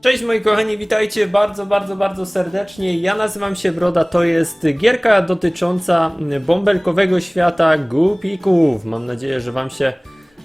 Cześć moi kochani, witajcie bardzo, bardzo, bardzo serdecznie. Ja nazywam się Broda, to jest gierka dotycząca bąbelkowego świata głupików. Mam nadzieję, że wam się,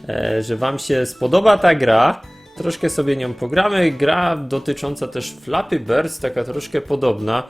e, że wam się spodoba ta gra. Troszkę sobie nią pogramy. Gra dotycząca też Flappy Birds, taka troszkę podobna.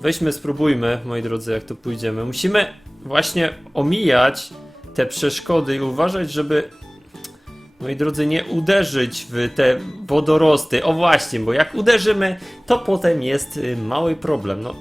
Weźmy, spróbujmy, moi drodzy, jak to pójdziemy. Musimy właśnie omijać te przeszkody i uważać, żeby Moi drodzy, nie uderzyć w te wodorosty. O właśnie, bo jak uderzymy, to potem jest y, mały problem. No,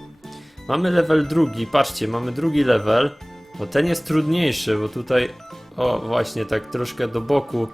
mamy level drugi, patrzcie, mamy drugi level. Bo ten jest trudniejszy, bo tutaj, o właśnie, tak troszkę do boku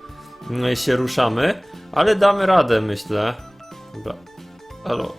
mm, się ruszamy, ale damy radę, myślę. Dobra, halo,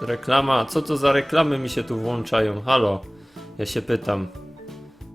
reklama, co to za reklamy mi się tu włączają? Halo, ja się pytam.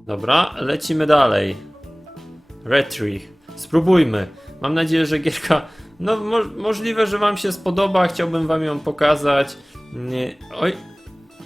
Dobra, lecimy dalej. Retree. Spróbujmy. Mam nadzieję, że gierka. No, mo możliwe, że Wam się spodoba. Chciałbym Wam ją pokazać. Nie. Oj.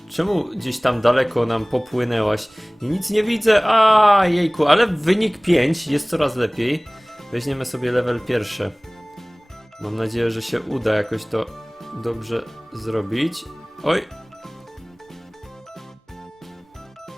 Czemu gdzieś tam daleko nam popłynęłaś? Nic nie widzę. A, jejku, ale wynik 5 jest coraz lepiej. Weźmiemy sobie level pierwszy. Mam nadzieję, że się uda jakoś to dobrze zrobić. Oj.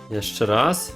Jeszcze raz.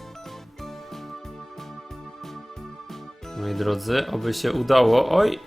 Moi drodzy, oby się udało. Oj!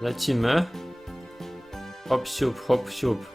Lecimy. Hop siup, hop siup.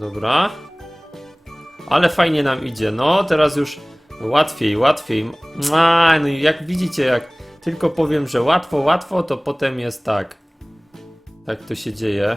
Dobra. Ale fajnie nam idzie. No, teraz już łatwiej, łatwiej. A, no i jak widzicie, jak tylko powiem, że łatwo, łatwo, to potem jest tak. Tak to się dzieje.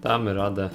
Damy radę.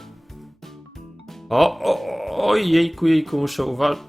O, o, o, jejku, jejku, muszę uważać.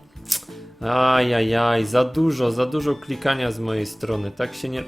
Ajajaj, za dużo, za dużo klikania z mojej strony. Tak się nie.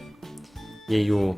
Jeju.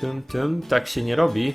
Tym, tym, tak się nie robi.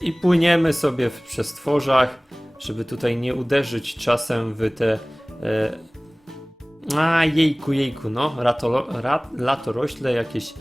I płyniemy sobie w przestworzach, żeby tutaj nie uderzyć czasem w te. E... A, jejku, jejku, no. Ratolo, rat, latorośle, jakieś.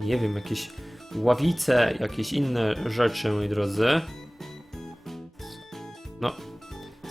Nie wiem, jakieś ławice, jakieś inne rzeczy, moi drodzy. No,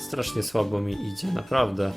Strasznie słabo mi idzie, naprawdę.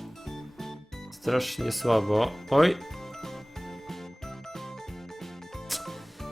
Strasznie słabo. Oj.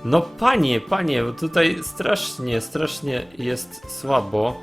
No panie, panie, bo tutaj strasznie, strasznie jest słabo.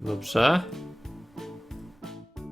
Dobrze.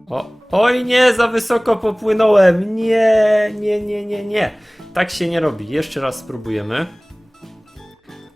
O, oj nie, za wysoko popłynąłem. Nie, nie, nie, nie, nie. Tak się nie robi. Jeszcze raz spróbujemy.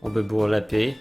Oby było lepiej.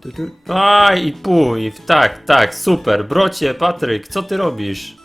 Tu, tu. A i pój, tak, tak, super. Brocie, Patryk, co ty robisz?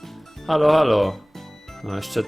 Halo, halo. No jeszcze.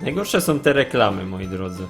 Najgorsze są te reklamy, moi drodzy.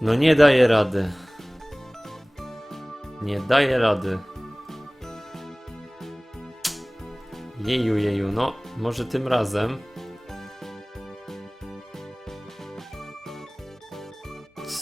No nie daje rady. Nie daje rady. Jeju, jeju, no, może tym razem.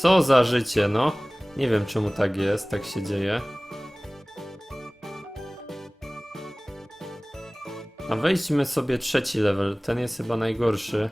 Co za życie, no. Nie wiem czemu tak jest, tak się dzieje. A wejdźmy sobie trzeci level, ten jest chyba najgorszy.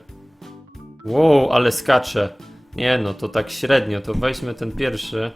Wow, ale skacze. Nie no, to tak średnio, to weźmy ten pierwszy.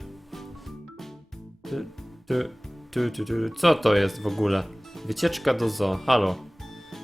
Co to jest w ogóle? Wycieczka do zoo, halo.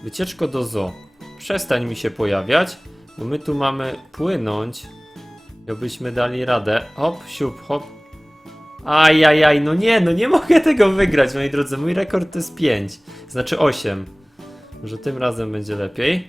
Wycieczko do zoo. Przestań mi się pojawiać, bo my tu mamy płynąć. Jakbyśmy dali radę. Hop, siup, hop. Ajajaj, no nie, no nie mogę tego wygrać, moi drodzy. Mój rekord to jest 5. Znaczy 8. Może tym razem będzie lepiej.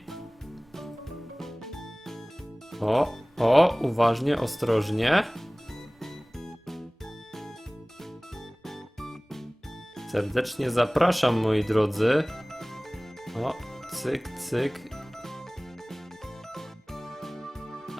O, o, uważnie, ostrożnie. Serdecznie zapraszam, moi drodzy. O, cyk, cyk.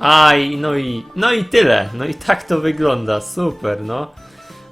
Aj, no i, no i tyle. No i tak to wygląda. Super, no.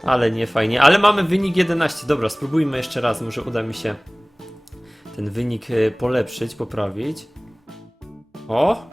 Ale nie fajnie. Ale mamy wynik 11. Dobra, spróbujmy jeszcze raz. Może uda mi się ten wynik y, polepszyć, poprawić. O!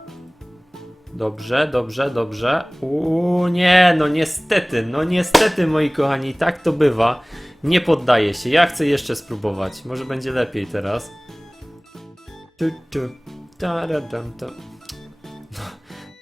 Dobrze, dobrze, dobrze. Uuu, nie, no niestety, no niestety, moi kochani, tak to bywa. Nie poddaję się. Ja chcę jeszcze spróbować. Może będzie lepiej teraz. Tu, tu. Taradam, tam.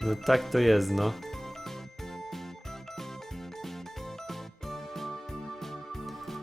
No tak to jest, no.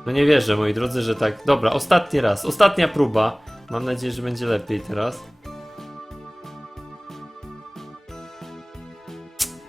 No nie wierzę, moi drodzy, że tak. Dobra, ostatni raz, ostatnia próba. Mam nadzieję, że będzie lepiej teraz.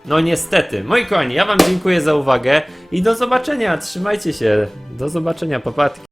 No niestety. Moi kochani, ja wam dziękuję za uwagę i do zobaczenia. Trzymajcie się. Do zobaczenia, papatki.